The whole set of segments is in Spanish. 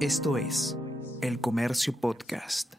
Esto es El Comercio Podcast.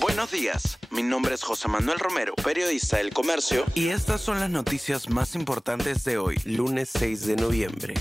Buenos días, mi nombre es José Manuel Romero, periodista del Comercio, y estas son las noticias más importantes de hoy, lunes 6 de noviembre.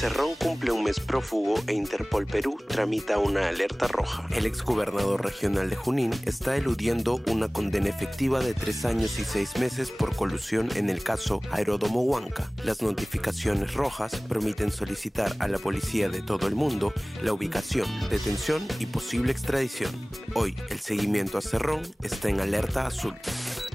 Cerrón cumple un mes prófugo e Interpol Perú tramita una alerta roja. El exgobernador regional de Junín está eludiendo una condena efectiva de tres años y seis meses por colusión en el caso Aeródromo Huanca. Las notificaciones rojas permiten solicitar a la policía de todo el mundo la ubicación, detención y posible extradición. Hoy, el seguimiento a Cerrón está en alerta azul.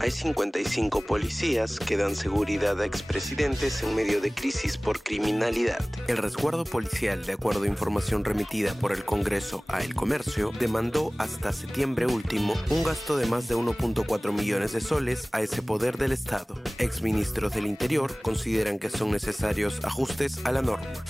Hay 55 policías que dan seguridad a expresidentes en medio de crisis por criminalidad. El resguardo policial, de acuerdo a información remitida por el Congreso a El Comercio, demandó hasta septiembre último un gasto de más de 1.4 millones de soles a ese poder del Estado. Exministros del Interior consideran que son necesarios ajustes a la norma.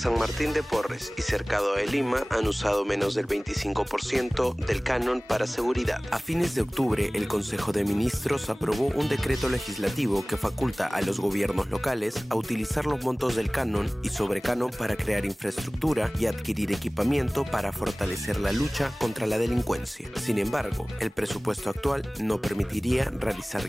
San Martín de Porres y Cercado de Lima han usado menos del 25% del canon para seguridad. A fines de octubre, el Consejo de Ministros aprobó un decreto legislativo que faculta a los gobiernos locales a utilizar los montos del canon y sobrecanon para crear infraestructura y adquirir equipamiento para fortalecer la lucha contra la delincuencia. Sin embargo, el presupuesto actual no permitiría realizar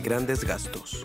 grandes gastos.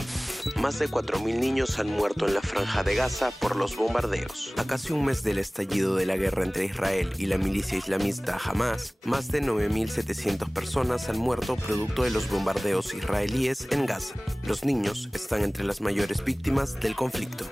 Más de 4.000 niños han muerto en la franja de Gaza por los bombardeos. A casi un mes del estallido de la guerra entre Israel y la milicia islamista Hamas, más de 9.700 personas han muerto producto de los bombardeos israelíes en Gaza. Los niños están entre las mayores víctimas del conflicto.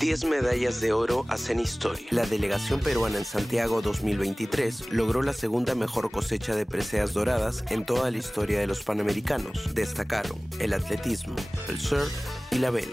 10 medallas de oro hacen historia. La delegación peruana en Santiago 2023 logró la segunda mejor cosecha de preseas doradas en toda la historia de los Panamericanos. Destacaron el atletismo, el surf y la vela.